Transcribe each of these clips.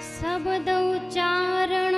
शब्द उच्चारण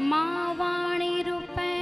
मा वाणीरूपे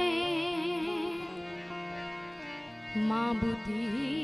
मा बुद्धिरूपेण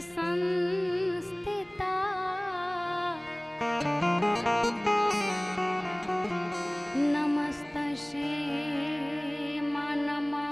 संस्थिता। नमस्तशे मा नमस्तशे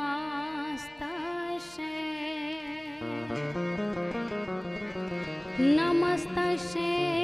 नमस्तशे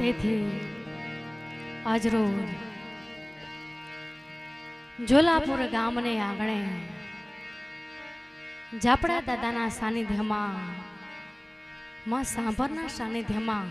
તેથી આજરોજ જોલાપુર ગામને આંગણે જાપડા દાદાના સાનિધ્યમાં, માં સાંભરના સાનિધ્યમાં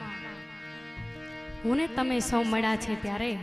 હું તમે સૌ મળ્યા છે ત્યારે.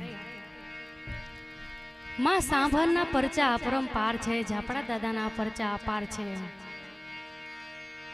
માં સાંભરના પરચા અપરંપાર છે જાપડા દાદાના પરચા અપાર છે.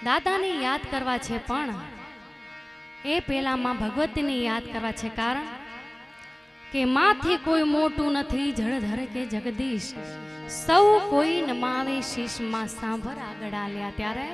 દાદાને યાદ કરવા છે પણ એ પેલા માં ભગવતીને યાદ કરવા છે કારણ કે માથી કોઈ મોટું નથી, જળધર કે જગદીશ. સૌ કોઈ નમાવે શીશમાં સાંભર આગળ આલ્યા ત્યારે.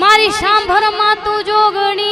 મારી સાંભરમાં તું જોગણી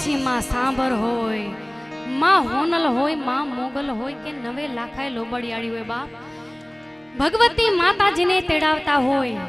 પછી માં સાંભર હોય, માં હોનલ હોય, માં મોગલ હોય કે નવે લાખાય લોબડિયાળી હોય બાપ. ભગવતી માતાજીને તેડાવતા હોય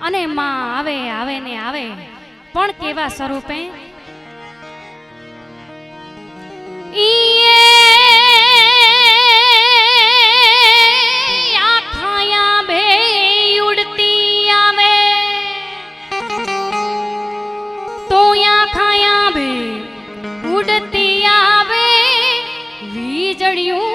અને માં આવે આવે ને આવે. પણ કેવા સ્વરૂપે?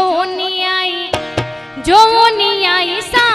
যৌনিয়াই যৌনিয়াই সা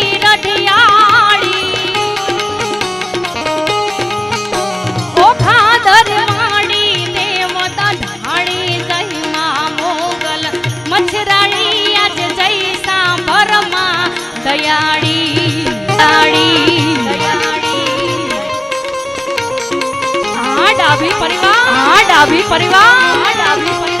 ડાભી પરિવાર ડાભી પરિવાર.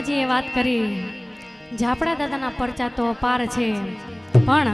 ભુવાજીએ વાત કરી, ઝાપડા દાદાના પરચા તો અપાર છે, પણ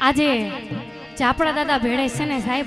આજે ઝાપડા દાદા ભેળે છે ને સાહેબ?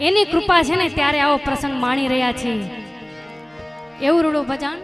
એની કૃપા છે ને ત્યારે આવો પ્રસંગ માણી રહ્યા છીએ. એવું રૂડું ભજાન?